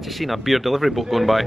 I just seen a beer delivery boat going by.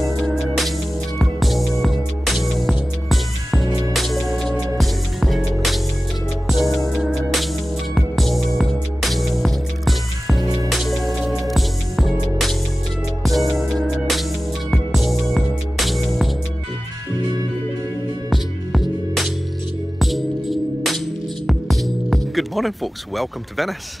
Morning folks, welcome to Venice.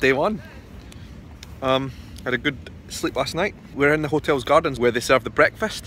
Day one. Um, had a good sleep last night. We're in the hotel's gardens where they serve the breakfast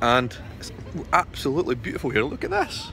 and it's absolutely beautiful here, look at this.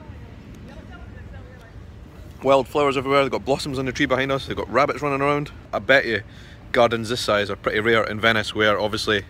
Wildflowers everywhere, they've got blossoms on the tree behind us, they've got rabbits running around. I bet you gardens this size are pretty rare in Venice where obviously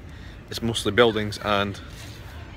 it's mostly buildings and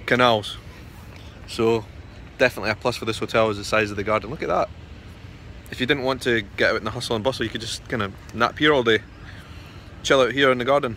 canals. So definitely a plus for this hotel is the size of the garden, look at that if you didn't want to get out in the hustle and bustle, you could just kind of nap here all day, chill out here in the garden.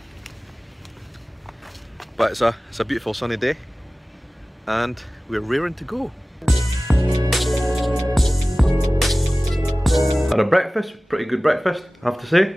But it's a, it's a beautiful sunny day, and we're rearing to go. Had a breakfast, pretty good breakfast, I have to say.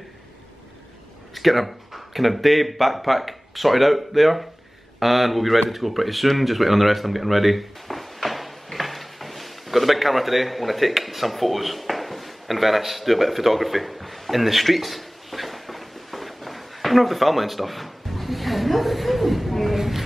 Let's get a kind of day backpack sorted out there, and we'll be ready to go pretty soon. Just waiting on the rest, I'm getting ready. Got the big camera today, I want to take some photos in Venice, do a bit of photography in the streets. I don't have the family and stuff.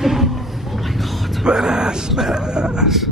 Oh my god, Venice, Venice.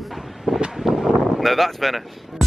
Now that's Venice.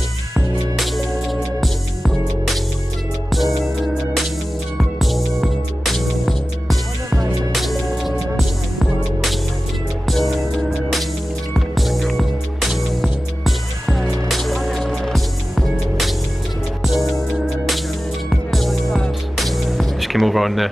Came over on the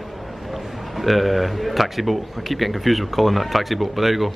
uh, taxi boat. I keep getting confused with calling that taxi boat, but there you go.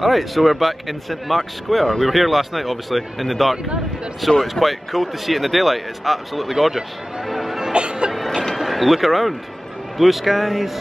Alright, so we're back in St Mark's Square. We were here last night, obviously, in the dark. So it's quite cool to see it in the daylight. It's absolutely gorgeous. Look around. Blue skies.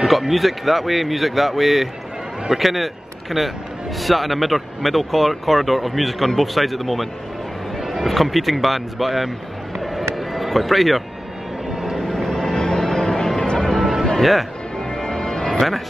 We've got music that way, music that way. We're kind of kind of sat in a middle middle cor corridor of music on both sides at the moment with competing bands, but um, it's quite pretty here. Yeah, Venice.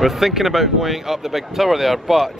We're thinking about going up the big tower there, but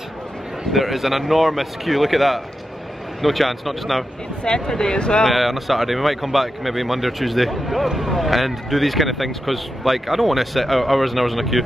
there is an enormous queue. Look at that. No chance, not just now. It's Saturday as well. Yeah, on a Saturday. We might come back maybe Monday or Tuesday and do these kind of things because, like, I don't want to sit hours and hours in a queue.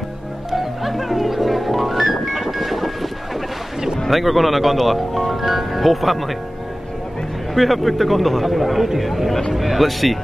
I think we're going on a gondola. Whole family. We have booked a gondola. Let's see.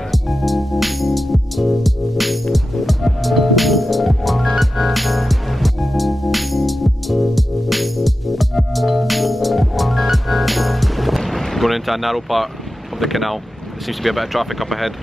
Going into a narrow part of the eh, canal. There seems to be a bit of traffic up ahead.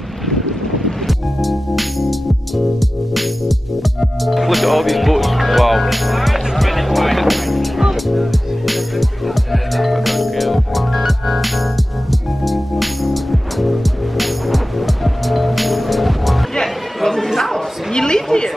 Look at all these boats. Wow. You live here?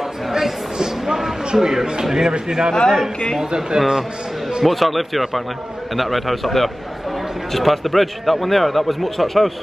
Two years. Have you never seen that Oh, okay. No. Mozart lived here apparently, in that red house up there. Just past the bridge. That one there, that was Mozart's house.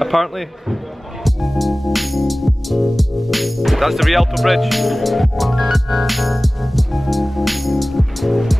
Apparently. That's the Rialto Bridge.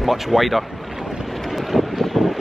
Much wider.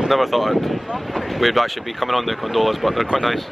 Never thought I'd, we'd actually be coming on the gondolas, but they're quite nice.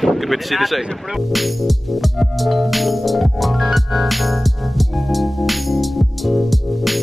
Good way to see the city.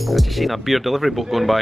I've just seen a beer delivery boat going by.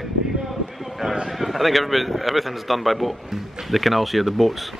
I think everybody, everything's done by boat. The canals here, the boats,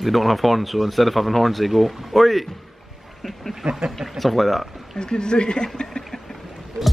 they don't have horns, so instead of having horns, they go, Oi! Something like that. It's good to see. And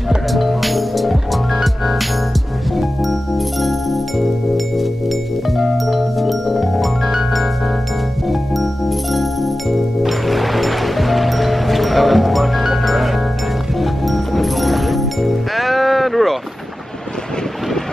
we're off.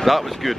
That was good.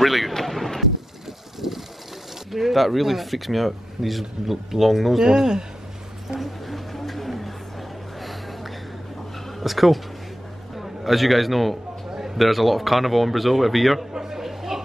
Really good. That really freaks me out. These long nosed ones. Yeah. That's cool. As you guys know, there's a lot of carnival in Brazil every year,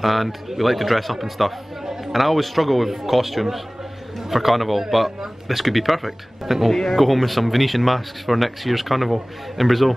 and we like to dress up and stuff. And I always struggle with costumes for carnival, but this could be perfect. I think we'll go home with some Venetian masks for next year's carnival in Brazil.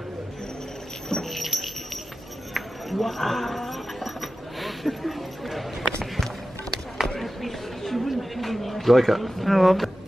You like it? I love it.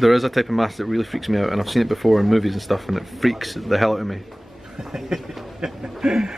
There is a type of mask that really freaks me out, and I've seen it before in movies and stuff, and it freaks the hell out of me.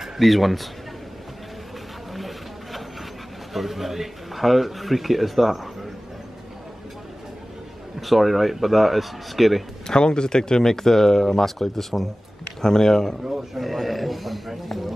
These ones. How freaky is that? Sorry, right, but that is scary. How long does it take to make the mask like this one? How many? Uh,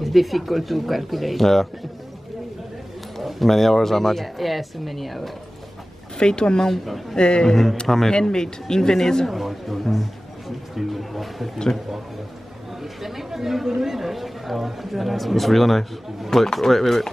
It's difficult to calculate. yeah. Many hours, I imagine. Yeah, so many hours. Feito à mão. É, How many? Handmade, em Veneza. It's really nice. Look, wait, wait, wait.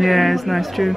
Yeah, it's nice too.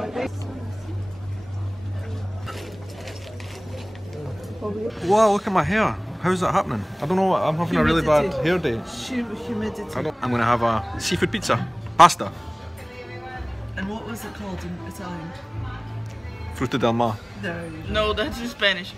Wow, look at my hair. How's that happening? I don't know. I'm having a really bad hair day. Humidity. I'm gonna have a seafood pizza, pasta, And what was it called in Italian? fruta del mar, No, that's in Spanish.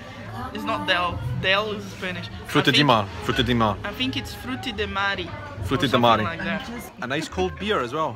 It's not del. Del is Spanish. fruta I di think- mar, fruta di mar, I think it's frutti de mari. or fruta di something mare. Like that. A nice cold beer as well.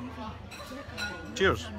Cheers.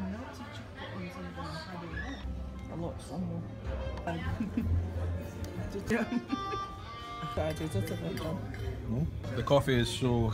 Hmm? The coffee is so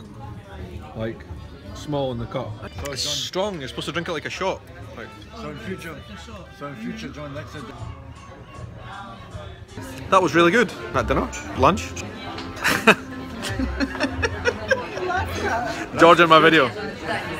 like small in the cup. It's strong. You're supposed to drink it like a shot. Like, So in future, so in future, John, like I said, that was really good. At dinner, lunch. George in my video.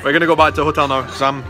We're gonna go back to the hotel now because I'm.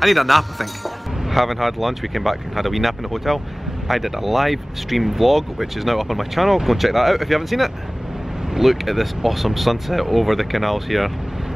I need a nap. I think. Having had lunch, we came back and had a wee nap in the hotel. I did a live stream vlog, which is now up on my channel. Go and check that out if you haven't seen it. Look at this awesome sunset over the canals here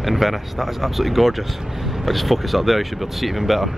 in Venice. That is absolutely gorgeous. If I just focus up there, you should be able to see it even better.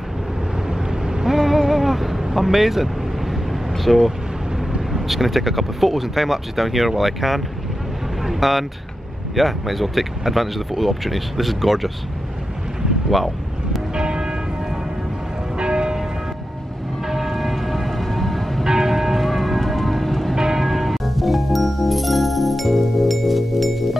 Ah, amazing. So, just gonna take a couple of photos and time lapses down here while I can. And yeah, might as well take advantage of the photo opportunities. This is gorgeous. Wow.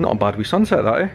Not a bad wee sunset that, eh?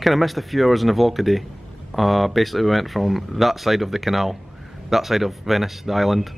Kind of missed a few hours in the vlog today. Uh, basically we went from that side of the canal, that side of Venice, the island,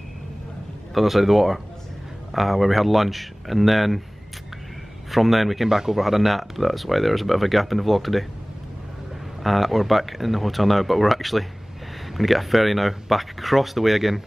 the other side of the water, uh, where we had lunch, and then from then we came back over, had a nap. That's why there was a bit of a gap in the vlog today. Uh, we're back in the hotel now, but we're actually going to get a ferry now back across the way again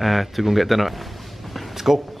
uh, to go and get dinner. Let's go.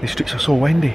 These streets are so windy.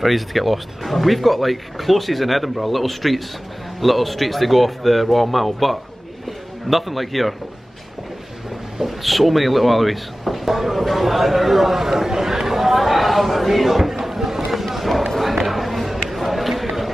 Very easy to get lost. We've got like closes in Edinburgh, little streets, little streets that go off the Royal Mile, but nothing like here. So many little alleyways.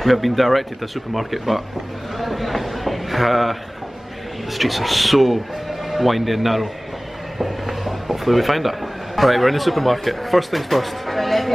We have been directed to a supermarket, but uh, the streets are so windy and narrow. Hopefully we find that. Right, we're in the supermarket. First things first,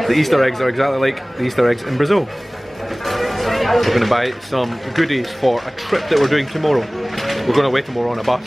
the Easter eggs are exactly like the Easter eggs in Brazil. We're going to buy some goodies for a trip that we're doing tomorrow. We're going to away tomorrow on a bus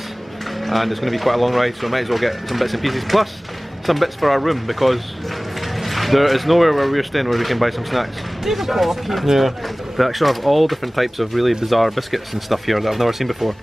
and it's going to be quite a long ride so I might as well get some bits and pieces plus some bits for our room because there is nowhere where we're staying where we can buy some snacks. Yeah. They actually have all different types of really bizarre biscuits and stuff here that I've never seen before.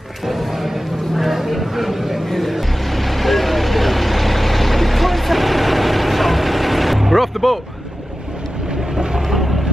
The boat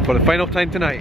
for the final time tonight.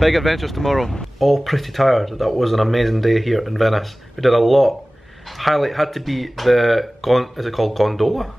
Big adventures tomorrow. All pretty tired. That was an amazing day here in Venice. We did a lot. Highlight had to be the gon is it called gondola?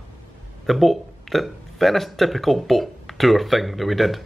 The boat, the Venice typical boat tour thing that we did.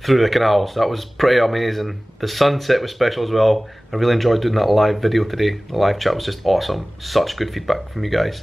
through the canals. That was pretty amazing. The sunset was special as well. I really enjoyed doing that live video today. The live chat was just awesome. Such good feedback from you guys.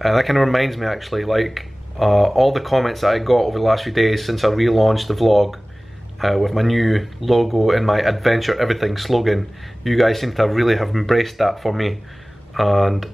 And that kind of reminds me actually, like uh, all the comments that I got over the last few days since I relaunched the vlog uh, with my new logo and my adventure everything slogan, you guys seem to really have embraced that for me. And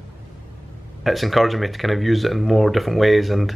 it's encouraging me to kind of use it in more different ways and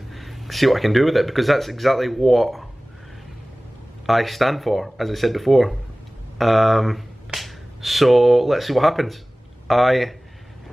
see what I can do with it because that's exactly what I stand for, as I said before. Um, so let's see what happens. I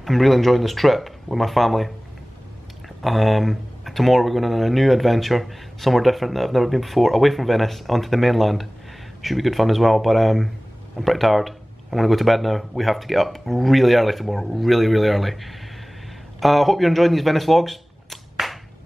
am really enjoying this trip with my family. Um, tomorrow we're going on a new adventure, somewhere different that I've never been before, away from Venice onto the mainland. Should be good fun as well, but um, I'm pretty tired. I'm gonna go to bed now. We have to get up really early tomorrow, really, really early. I uh, hope you're enjoying these Venice vlogs.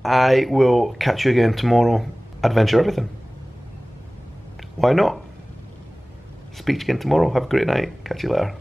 I will catch you again tomorrow. Adventure everything. Why not? Speak again tomorrow. Have a great night. Catch you later.